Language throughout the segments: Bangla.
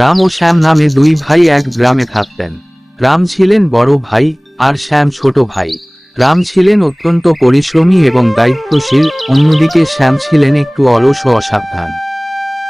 রাম ও শ্যাম নামে দুই ভাই এক গ্রামে থাকতেন। রাম ছিলেন বড় ভাই আর শ্যাম ছোট ভাই। রাম ছিলেন অত্যন্ত পরিশ্রমী এবং দায়িত্বশীল, অন্যদিকে শ্যাম ছিলেন একটু অলস ও অসাবধান।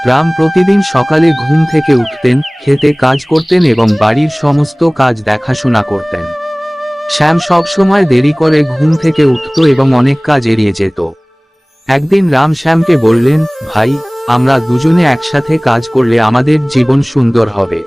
রাম প্রতিদিন সকালে ঘুম থেকে উঠতেন, খেতে কাজ করতেন এবং বাড়ির সমস্ত কাজ দেখাশোনা করতেন। শ্যাম সবসময় দেরি করে ঘুম থেকে উঠত এবং অনেক কাজ এড়িয়ে যেত। একদিন রাম শ্যামকে বললেন, ভাই আমরা দুজনে একসাথে কাজ করলে আমাদের জীবন সুন্দর হবে।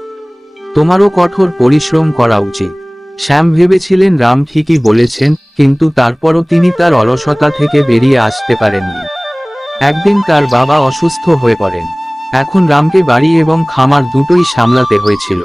তোমারও কঠোর পরিশ্রম করা উচিত। শ্যাম ভেবেছিলেন রাম ঠিকই বলেছেন, কিন্তু তারপরও তিনি তার অলসতা থেকে বেরিয়ে আসতে পারেননি। একদিন তার বাবা অসুস্থ হয়ে পড়েন। এখন রামকে বাড়ি এবং খামার দুটোই সামলাতে হয়েছিল।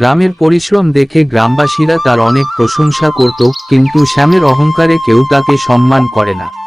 রামের পরিশ্রম দেখে গ্রামবাসীরা তার অনেক প্রশংসা করত, কিন্তু শ্যামের অহংকারে কেউ তাকে সম্মান করে না।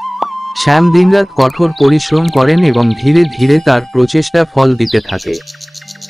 শ্যাম দিনরাত কঠোর পরিশ্রম করেন এবং ধীরে ধীরে তার প্রচেষ্টা ফল দিতে থাকে।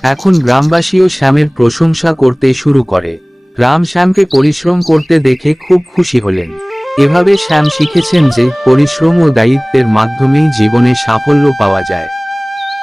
এখন গ্রামবাসীও শ্যামের প্রশংসা করতে শুরু করে। রাম শ্যামকে পরিশ্রম করতে দেখে খুব খুশি হলেন। এভাবে শ্যাম শিখেছেন যে পরিশ্রম ও দায়িত্বের মাধ্যমেই জীবনে সাফল্য পাওয়া যায়।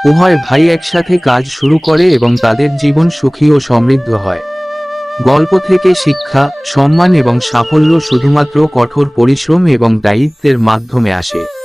উভয় ভাই একসাথে কাজ শুরু করে এবং তাদের জীবন সুখী ও সমৃদ্ধ হয়। গল্প থেকে শিক্ষা সম্মান এবং সাফল্য শুধুমাত্র কঠোর পরিশ্রম এবং দায়িত্বের মাধ্যমে আসে।